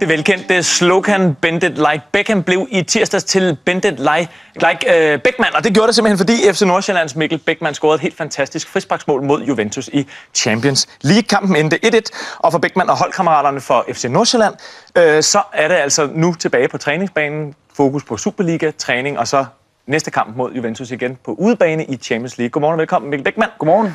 Det velkendte slogan Bend it like Beckham blev i tirsdags til Bend it like, like uh, Beckmann, og det gjorde det simpelthen, fordi FC Nordsjællands Mikkel Beckmann scorede et helt fantastisk frisparksmål mod Juventus i Champions League-kampen endte 1-1, og for Beckmann og holdkammeraterne for FC Nordsjælland, uh, så er det altså nu tilbage på træningsbanen, fokus på Superliga-træning, og så næste kamp mod Juventus igen på udebane i Champions League. Godmorgen og velkommen, Mikkel Beckmann. Godmorgen.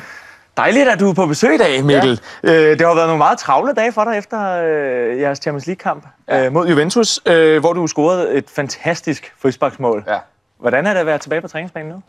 Dejligt, at du er på besøg i dag, Mikkel. Ja. Øh, det har været nogle meget travle dage for dig efter øh, jeres Champions League-kamp ja. øh, mod Juventus, øh, hvor du scorede et fantastisk frisparksmål. Ja. Hvordan er det at være tilbage på træningsbanen nu?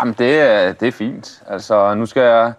Jamen, det er, det er fint. Altså, nu skal jeg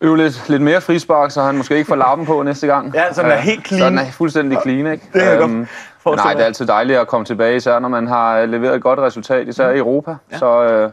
øve lidt, lidt mere frispark, så han måske ikke får lappen på næste gang. Ja, så den er helt clean. Så den er fuldstændig clean, ikke? Det er Øhm, godt nej, det er altid dejligt at komme tilbage, især når man har leveret et godt resultat, især i Europa. Ja. Så øh,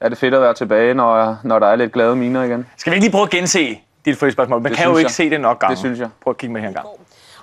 er det fedt at være tilbage, når, når der er lidt glade miner igen. Skal vi ikke lige prøve at gense dit frisparksmål? Man Det kan jo ikke jeg. se det nok gange. Det synes jeg. Prøv at kigge med her en gang.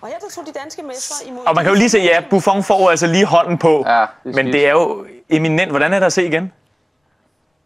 Og her der tog de danske mestre imod... Og man kan jo lige se, ja, Buffon får altså lige hånden på. Ja, det men skidt. det er jo eminent. Hvordan er det at se igen?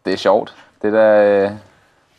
Det er sjovt. Det er da, øh,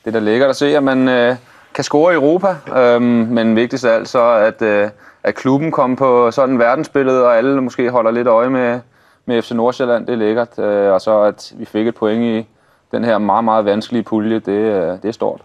det er da lækkert at se, at man øh, kan score i Europa. Øhm, men vigtigst af alt så, at, øh, at klubben kom på sådan verdensbillede, og alle måske holder lidt øje med, med FC Nordsjælland. Det er lækkert. Øh, og så at vi fik et point i den her meget, meget vanskelige pulje, det, øh, det er stort.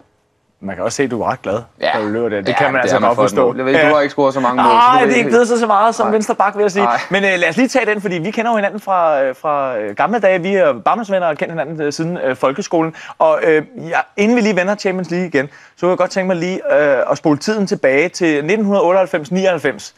Man kan også se, at du er ret glad, da du løber det. Det kan man det altså godt forstå. Jeg ved du har ikke scoret så mange mål. Nej, det er ikke blevet så, så meget som Nej. venstre bak, vil jeg sige. Nej. Men øh, lad os lige tage den, fordi vi kender jo hinanden fra, øh, fra gamle dage. Vi er barndomsvenner og kendt hinanden øh, siden øh, folkeskolen. Og øh, ja, inden vi lige vender Champions League igen, så kunne jeg godt tænke mig lige øh, at spole tiden tilbage til 1998-99.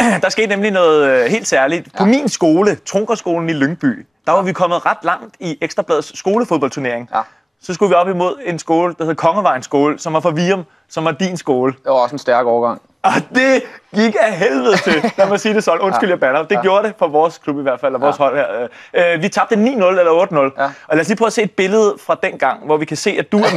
Ja. Der skete nemlig noget øh, helt særligt. På min skole, Trunkerskolen i Lyngby, der var vi kommet ret langt i Ekstrabladets skolefodboldturnering. Ja. Så skulle vi op imod en skole, der hed Kongevejens skole, som var fra Virum, som var din skole. Det var også en stærk overgang. Og det gik af helvede til, lad mig sige det sådan. Undskyld, jeg bander. Det gjorde det for vores klub i hvert fald, og vores hold her. Øh, vi tabte 9-0 eller 8-0. Ja. Og lad os lige prøve at se et billede fra den gang, hvor vi kan se, at du er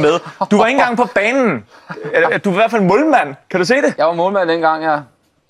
med. Du var ikke engang på banen. Eller, Du var i hvert fald målmand. Kan du se det? Jeg var målmand dengang, jeg...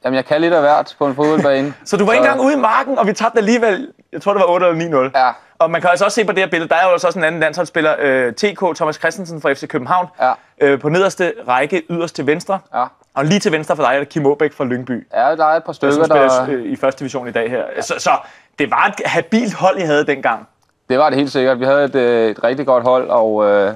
Jamen, jeg kan lidt af hvert på en fodboldbane. Så du var ikke engang ude i marken, og vi tabte alligevel, jeg tror det var 8 eller 9-0. Ja. Og man kan altså også se på det her billede, der er jo også en anden landsholdsspiller, øh, TK Thomas Christensen fra FC København, Ja. øh, på nederste række, yderst til venstre. Ja. Og lige til venstre for dig er det Kim Aabæk fra Lyngby. Ja, der er et par stykker, som spiller der... øh, i første division i dag her. Så, så det var et habilt hold, I havde dengang. Det var det helt sikkert. Vi havde et, øh, et rigtig godt hold, og øh,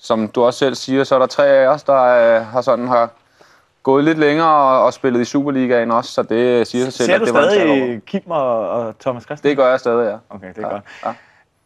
som du også selv siger, så er der tre af os, der øh, har sådan har gået lidt længere og, spillet i Superligaen også, så det siger sig selv, Ser at du det var stadig Kim og, og Thomas Christensen? Det gør jeg stadig, ja. Okay, det er godt. ja.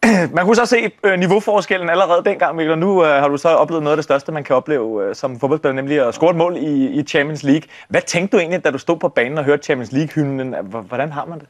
Man kunne så se øh, niveauforskellen allerede dengang, Mikkel, og nu øh, har du så oplevet noget af det største, man kan opleve øh, som fodboldspiller, nemlig at score et mål i, i Champions League. Hvad tænkte du egentlig, da du stod på banen og hørte Champions League-hymnen? Hvordan har man det?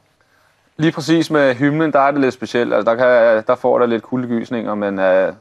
Lige præcis med hymnen, der er det lidt specielt. Altså, der, kan, der får der lidt kuldegysninger, men øh,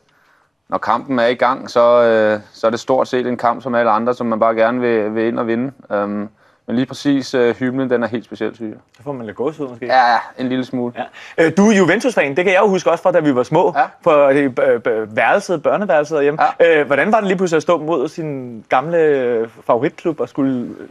når kampen er i gang, så, øh, så er det stort set en kamp som alle andre, som man bare gerne vil, vil ind og vinde. Um, men lige præcis øh, hymnen, den er helt speciel, synes jeg. Så får man lidt gåsehud måske. Ja, en lille smule. Ja. Øh, Du er Juventus-fan, det kan jeg jo huske også fra, da vi var små, Ja. på øh, b- b- værelset, børneværelset hjemme. Ja. Øh, hvordan var det lige pludselig at stå mod sin gamle øh, favoritklub og skulle øh,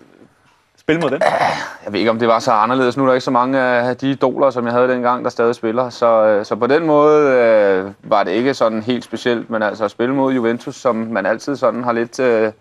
spille mod den? Jeg ved ikke, om det var så anderledes. Nu er der ikke så mange af de idoler, som jeg havde dengang, der stadig spiller. Så, øh, så på den måde øh, var det ikke sådan helt specielt. Men altså at spille mod Juventus, som man altid sådan har lidt øh,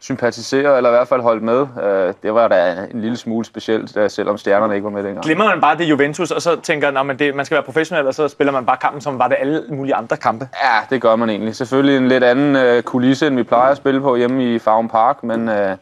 sympatiseret, eller i hvert fald holdt med, øh, det var da en lille smule specielt, øh, selvom stjernerne ikke var med dengang. Glemmer man bare det Juventus, og så tænker at det, man skal være professionel, og så spiller man bare kampen, som var det alle mulige andre kampe? Ja, det gør man egentlig. Selvfølgelig en lidt anden øh, kulisse, end vi plejer at spille på hjemme i Farm Park, men, øh,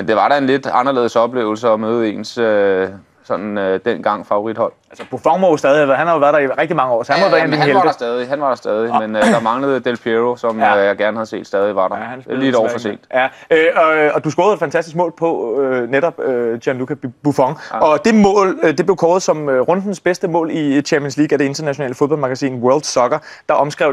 men det var da en lidt anderledes oplevelse at møde ens øh, sådan, øh, dengang favorithold. Altså, Buffon må stadig han har jo været der i rigtig mange år, så han må Ja, være ja, en han dine var der helte. stadig, han var der stadig, men øh, der manglede Del Piero, som Ja. øh, jeg gerne havde set stadig var der. Ja, han år desværre for sent. Ja, øh, og, og du scorede et fantastisk mål på øh, netop øh, Gianluca Buffon. Ja. Og det mål, øh, det blev kåret som øh, rundens bedste mål i Champions League af det internationale fodboldmagasin World Soccer, der omskrev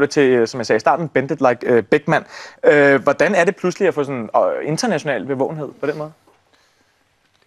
det til, øh, som jeg sagde i starten, Bend it like øh, Beckman. Øh, hvordan er det pludselig at få sådan øh, international bevågenhed på den måde?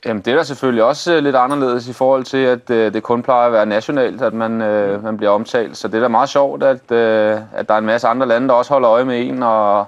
Jamen, det er da selvfølgelig også øh, lidt anderledes i forhold til, at øh, det kun plejer at være nationalt, at man, øh, man bliver omtalt. Så det er da meget sjovt, at, øh, at der er en masse andre lande, der også holder øje med en, og,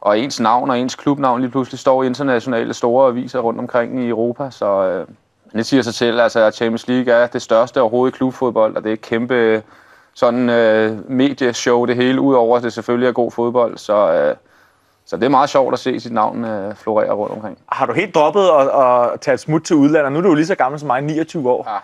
og ens navn og ens klubnavn lige pludselig står i internationale store aviser rundt omkring i Europa. Så øh, det siger sig selv, altså, at Champions League er det største overhovedet i klubfodbold, og det er et kæmpe sådan, øh, medieshow det hele, udover at det selvfølgelig er god fodbold. Så, øh, så det er meget sjovt at se sit navn øh, florere rundt omkring. Har du helt droppet at, at tage et smut til udlandet? Nu er du jo lige så gammel som mig, 29 år. Ja,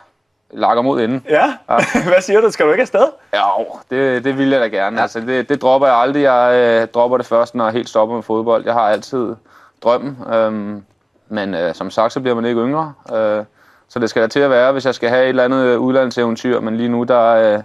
lakker mod enden. Ja? Hvad siger du? Skal du ikke afsted? Ja, det, det vil jeg da gerne. Ja. Altså, det, det dropper jeg aldrig. Jeg øh, dropper det først, når jeg helt stopper med fodbold. Jeg har altid drømmen. Øhm, men øh, som sagt, så bliver man ikke yngre. Øh, så det skal der til at være, hvis jeg skal have et eller andet udlandseventyr. Men lige nu, der, øh,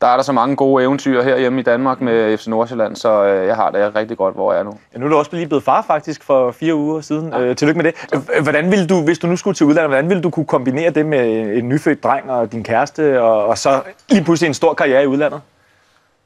der er der så mange gode eventyr her hjemme i Danmark med FC Nordsjælland, så øh, jeg har det rigtig godt, hvor jeg er nu. Ja, nu er du også lige blevet far faktisk for fire uger siden. Ja. Øh, tillykke med det. Øh, Hvordan ville du, hvis du nu skulle til udlandet, hvordan ville du kunne kombinere det med en nyfødt dreng og din kæreste, og, og så lige pludselig en stor karriere i udlandet?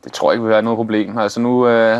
Det tror jeg ikke vil være noget problem. Altså nu øh,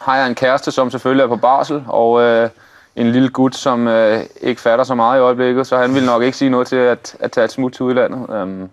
har jeg en kæreste, som selvfølgelig er på barsel, og øh, en lille gut, som øh, ikke fatter så meget i øjeblikket, så han vil nok ikke sige noget til at, at tage et smut til udlandet. Um,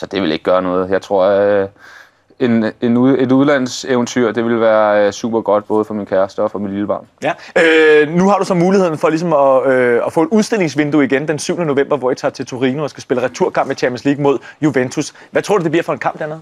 så det vil ikke gøre noget. Jeg tror, at en, en, et udlandseventyr, det vil være øh, super godt, både for min kæreste og for min lille barn. Ja. Øh, nu har du så muligheden for ligesom at, øh, at få et udstillingsvindue igen den 7. november, hvor I tager til Torino og skal spille returkamp i Champions League mod Juventus. Hvad tror du, det bliver for en kamp dernede?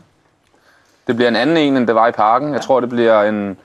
Det bliver en anden en, end det var i parken. Jeg tror, det bliver en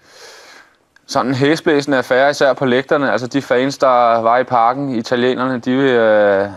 sådan en hæsblæsende affære, især på lægterne. Altså de fans, der var i parken, italienerne, de, øh,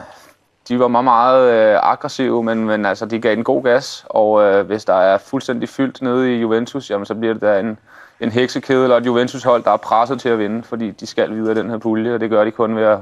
de var meget, meget øh, aggressive, men, men altså, de gav en god gas. Og øh, hvis der er fuldstændig fyldt nede i Juventus, jamen, så bliver det der en, en heksekæde eller et Juventus-hold, der er presset til at vinde, fordi de skal videre den her pulje, og det gør de kun ved at,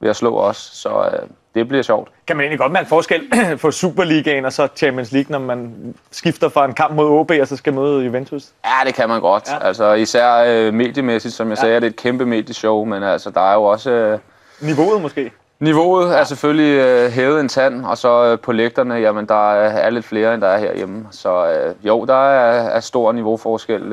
ved at slå os. Så øh, det bliver sjovt. Kan man egentlig godt mærke forskel på Superligaen og så Champions League, når man skifter fra en kamp mod OB og så skal møde Juventus? Ja, det kan man godt. Ja. Altså, især øh, mediemæssigt, som jeg ja. sagde, er det et kæmpe medieshow, men altså, der er jo også... Øh, Niveauet måske? Niveauet er selvfølgelig øh, hævet en tand, og så øh, på lægterne, jamen der er, er lidt flere, end der er herhjemme. Så øh, jo, der er, er stor niveauforskel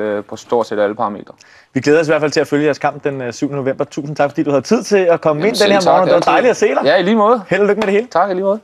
øh, på stort set alle parametre. Vi glæder os i hvert fald til at følge jeres kamp den øh, 7. november. Tusind tak, fordi du havde tid til at komme ind den her tak, morgen. Det var dejligt at se dig. Ja, i lige måde. Held og lykke med det hele. Tak, i lige måde.